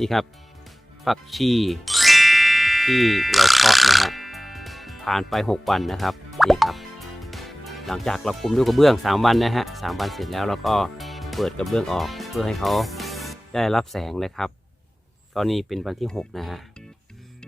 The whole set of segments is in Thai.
นี่ครับผักชีที่เราเพาะนะฮะผ่านไป 6 วันนะครับนี่ครับ หลังจากเราคุมด้วยกระเบื้อง 3 วันนะฮะสามวันเสร็จแล้วเราก็เปิดกระเบื้องออกเพื่อให้เขาได้รับแสงนะครับก็นี่เป็นวันที่ 6 นะฮะ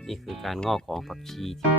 นี่คือการงอกของผักชีที่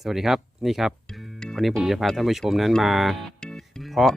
สวัสดีครับนี่ครับ วันนี้ผมจะพาท่านผู้ชมนั้นมาเพาะ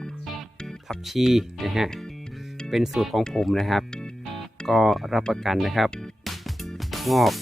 ผักชีนะฮะเป็นสูตรของผมนะครับ ก็รับประกันนะครับ งอก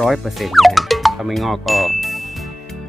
ร้อยเปอร์เซ็นต์นะฮะถ้าไม่งอกก็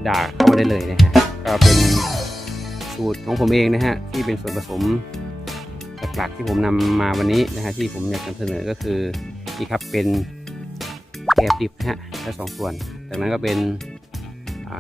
ด่าเข้ามาได้เลยนะฮะก็เป็นสูตรของผมเองนะฮะที่เป็นส่วนผสมหลักๆที่ผมนำมาวันนี้นะฮะที่ผมอยากนำเสนอก็คือนี่ครับเป็นแกบดิบนะฮะแค่สองส่วน จากนั้นก็เป็น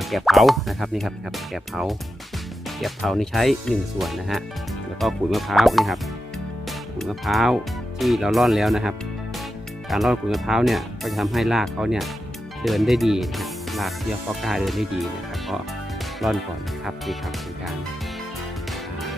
แกบเผานะครับนี่ครับครับแกบเผาแกบเผานี่ใช้ 1 ส่วนนะฮะแล้วก็ขุยมะพร้าวนี่ครับขุยมะพร้าวที่เราร่อนแล้วนะครับ การร่อนขุยมะพร้าวเนี่ยก็จะทำให้รากเขาเนี่ยเดินได้ดีนะฮะรากเยื่อฟอกล้าเดินได้ดีนะครับก็ร่อนก่อนนะครับนี่ครับเป็นการอ่า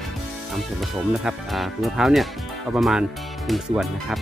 ทำส่วนผสมนะครับขุยมะพร้าวเนี่ยก็ประมาณ1ส่วนนะครับ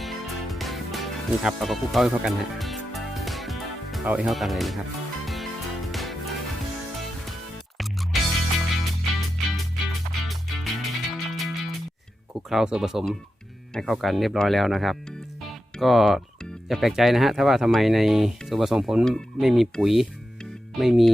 นี่ครับเราก็คลุกเคล้าให้เข้ากันฮะเข้าให้เข้ากันเลยนะครับ ลุกเคล้าส่วนผสมให้เข้ากันเรียบร้อยแล้วนะครับ ก็จะแปลกใจนะฮะถ้าว่าทำไมในส่วนผสมผลไม่มีปุ๋ย ไม่มี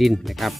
ดินนะครับ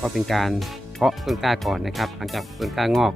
ก็เป็นการเพาะต้นกล้าก่อนนะครับ หลังจากต้นกล้างอก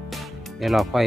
เดี๋ยวเราค่อย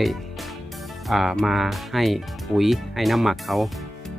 อามาให้ปุ๋ยให้น้ำหมักเขา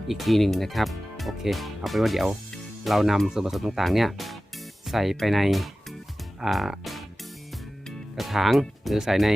อีกทีหนึ่งนะครับโอเค เอาเป็นว่าเดี๋ยวเรานำส่วนผสมต่างๆเนี่ยใส่ไปในกระถางหรือใส่ใน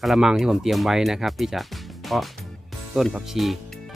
กระมังที่ผมเตรียมไว้นะครับ ที่จะเพาะต้นผักชี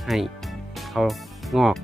ให้เขางอก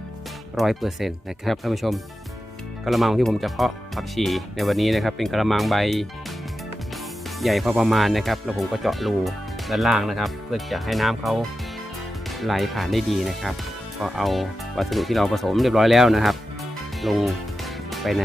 ร้อยเปอร์เซ็นต์นะครับท่านผู้ชมกระมังที่ผมจะเพาะผักชีในวันนี้นะครับ เป็นกระมังใบใหญ่พอประมาณนะครับ แล้วผมก็เจาะรูด้านล่างนะครับ เพื่อจะให้น้ำเขาไหลผ่านได้ดีนะครับ ก็เอาวัสดุที่เราผสมเรียบร้อยแล้วนะครับ ลงไปใน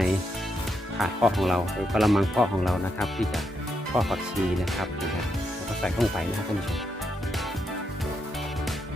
ถาดเพาะของเราหรือกระมังเพาะของเรานะครับ ที่จะเพาะผักชีนะครับนะครับ ใส่เข้าไปนะครับท่านผู้ชม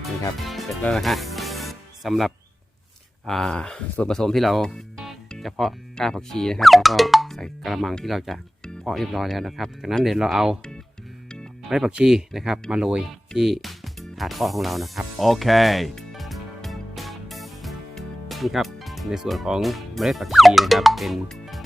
นี่ครับเสร็จแล้วนะฮะสำหรับอ่าส่วนผสมที่เราจะเพาะกล้าผักชีนะครับแล้วก็ใส่กระมังที่เราจะเพาะเรียบร้อยแล้วนะครับจากนั้นเดี๋ยวเราเอาเมล็ดผักชีนะครับมาโรยที่ถาดเพาะของเรานะครับ Okay. นี่ครับในส่วนของเมล็ดผักชีนะครับเป็น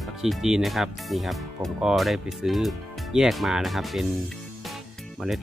ผักชีจีนนะครับนี่ครับผมก็ได้ไปซื้อแยกมานะครับเป็น เมล็ด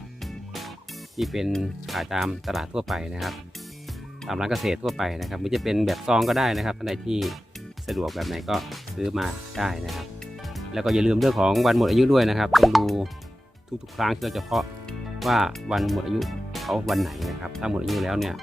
ที่เป็นขายตามตลาดทั่วไปนะครับ ตามร้านเกษตรทั่วไปนะครับมันจะเป็นแบบซองก็ได้นะครับท่านใดที่สะดวกแบบไหนก็ซื้อมาได้นะครับ แล้วก็อย่าลืมเรื่องของวันหมดอายุด้วยนะครับ ต้องดูทุกๆ ครั้งที่เราจะเพาะว่าวันหมดอายุเขาวันไหนนะครับ ถ้าหมดอายุแล้วเนี่ย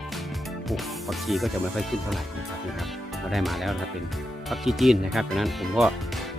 ปลูกผักชีก็จะไม่ค่อยขึ้นเท่าไหร่นะครับนี่ครับผมก็ได้มาแล้วนะครับเป็นผักชีจีนนะครับดังนั้นผมก็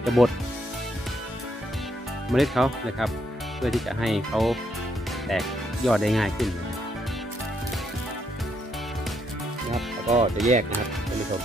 จะบดเมล็ดเขานะครับ เพื่อที่จะให้เขา แตกยอดได้ง่ายขึ้นนะครับนะครับ แล้วก็จะแยกนะครับท่านผู้ชม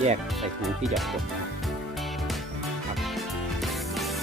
แยกใส่ถุงที่จะบดนะครับครับ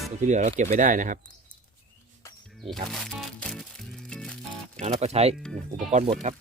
ส่วนที่เหลือเราเก็บไว้ได้นะครับ นี่ครับแล้วเราก็ใช้อุปกรณ์บดครับ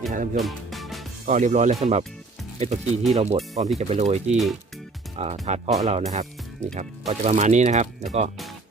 นี่ครับท่านผู้ชมก็เรียบร้อยแล้วสำหรับเป็นผักชีที่เราบดพร้อมที่จะไปโรยที่ถาดเพาะเรานะครับนี่ครับก็จะประมาณนี้นะครับ แล้วก็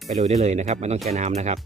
ไปโรยได้เลยนะครับไม่ต้องแช่น้ำนะครับ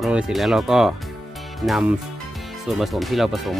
โรยเสร็จแล้วเราก็นำส่วนผสมที่เราผสม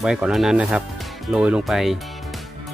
ไว้ก่อนหน้านั้นนะครับ โรยลงไป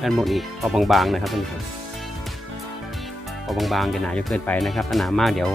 ด้านบนอีกพอบางๆนะครับท่านผู้ชมพอบางๆจะหนาจนเกินไปนะครับถ้าหนามากเดี๋ยว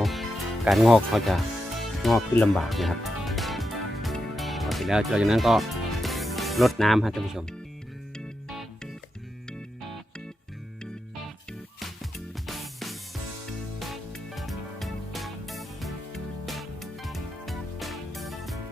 การงอกเขาจะงอกขึ้นลำบากนะครับพอเสร็จแล้วหลังจากนั้นก็ลดน้ำครับท่านผู้ชม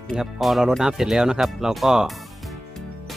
นี่ครับพอเรารดน้ำเสร็จแล้วนะครับ เราก็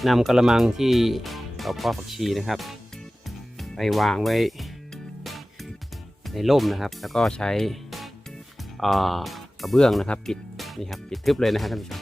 นำกระมังที่เราเพาะผักชีนะครับ ไปวางไว้ในร่มนะครับ แล้วก็ใช้กระเบื้องนะครับ ปิดนี่ครับปิดทึบเลยนะฮะท่านผู้ชม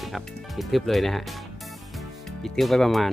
นี่ครับปิดทึบเลยนะฮะปิดทึบไว้ประมาณ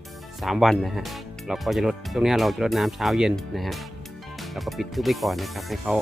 3 วันนะฮะเราก็จะลดช่วงนี้เราจะลดน้ำเช้าเย็นนะฮะเราก็ปิดทึบไว้ก่อนนะครับ ให้เขา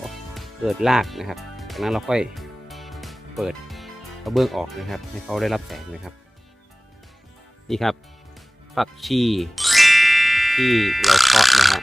เกิดรากนะครับ จากนั้นเราค่อยเปิดกระเบื้องออกนะครับ ให้เขาได้รับแสงนะครับ นี่ครับฝักชีที่เราเพาะนะฮะ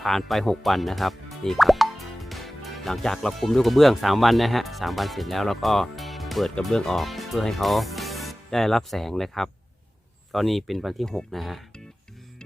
ผ่านไป 6 วันนะครับนี่ครับ หลังจากเราคุมด้วยกระเบื้อง 3 วันนะฮะสามวันเสร็จแล้วเราก็เปิดกระเบื้องออกเพื่อให้เขาได้รับแสงนะครับ ก็นี่เป็นวันที่ 6 นะฮะ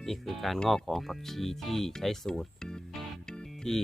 นี่คือการงอกของผักชีที่ใช้สูตร ที่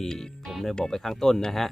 ผมได้บอกไปข้างต้นนะฮะ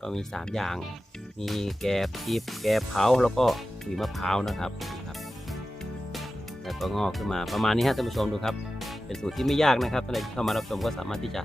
ก็มี 3 อย่าง มีแกบทิบแกบเผาแล้วก็ขุยมะพร้าวนะครับ แล้วก็งอกขึ้นมาประมาณนี้ฮะท่านผู้ชมดูครับ เป็นสูตรที่ไม่ยากนะครับท่านใดที่เข้ามารับชมก็สามารถที่จะ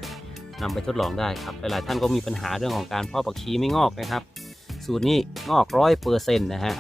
นำไปทดลองได้ครับหลายๆท่านก็มีปัญหาเรื่องของการเพาะผักชีไม่งอกนะครับ สูตรนี้งอกร้อยเปอร์เซ็นต์นะฮะ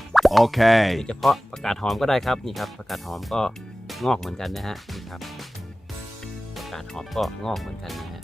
Okay. โดยเฉพาะผักกาดหอมก็ได้ครับนี่ครับผักกาดหอมก็งอกเหมือนกันนะฮะนี่ครับผักกาดหอมก็งอกเหมือนกันนะฮะ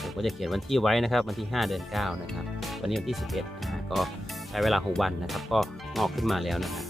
ผมก็จะเขียนวันที่ไว้นะครับ วันที่ 5 เดือน 9 นะครับ วันนี้วันที่ 11นะฮะก็ใช้เวลา 6 วันนะครับ ก็งอกขึ้นมาแล้วนะฮะ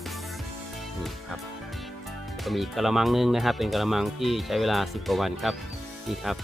นี่ครับแล้ว ก็มีกระมังหนึงนะครับ เป็นกระมังที่ใช้เวลา 10กว่าวันครับนี่ครับ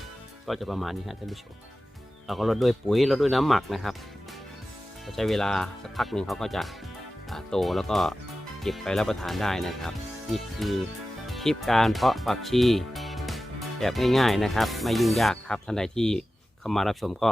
ก็จะประมาณนี้ฮะท่านผู้ชม เราก็ลดด้วยปุ๋ยลดด้วยน้ำหมักนะครับก็ใช้เวลาสักพักหนึ่งเขาก็จะโตแล้วก็เก็บไปรับประทานได้นะครับ นี่คือคลิปการเพาะผักชีแบบง่ายๆนะครับ ไม่ยุ่งยากครับท่านใดที่เข้ามารับชมก็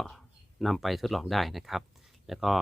นำไปทดลองได้นะครับ แล้วก็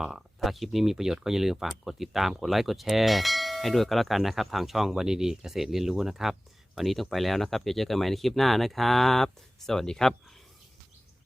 ถ้าคลิปนี้มีประโยชน์ก็อย่าลืมฝากกดติดตามกดไลค์กดแชร์ ให้ด้วยก็แล้วกันนะครับ ทางช่องวันดีๆเกษตรเรียนรู้นะครับ วันนี้ต้องไปแล้วนะครับเดี๋ยวเจอกันใหม่ในคลิปหน้านะครับ สวัสดีครับ